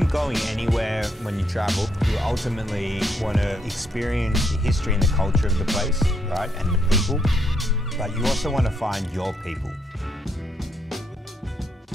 think going anywhere when you travel, you ultimately want to experience the history and the culture of the place, right, and the people, but you also want to find your people.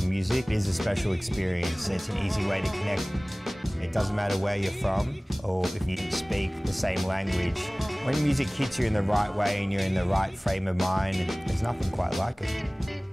Music is a special experience. It's an easy way to connect. It doesn't matter where you're from or if you speak the same language. When music hits you in the right way and you're in the right frame of mind, there's nothing quite like it.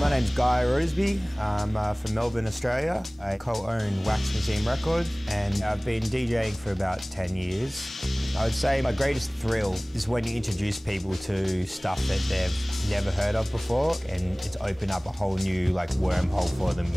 My name's Guy Roseby. I'm uh, from Melbourne, Australia. I co-own Wax Museum Records and I've been DJing for about 10 years. I would say my greatest thrill is when you introduce people to stuff that they've never heard of before and it's opened up a whole new like wormhole for them.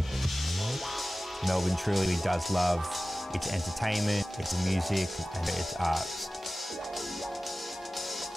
Melbourne truly does love its entertainment, its music and its arts.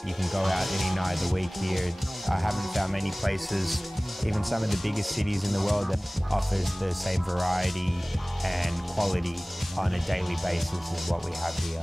You can go out any night of the week here. I haven't found many places, even some of the biggest cities in the world that offers the same variety and quality on a daily basis as what we have here.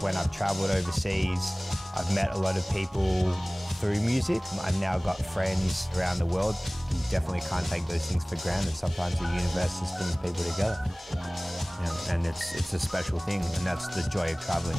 When I've traveled overseas, I've met a lot of people through music. I've now got friends around the world. You definitely can't take those things for granted. Sometimes the universe just brings people together. And it's, it's a special thing, and that's the joy of traveling.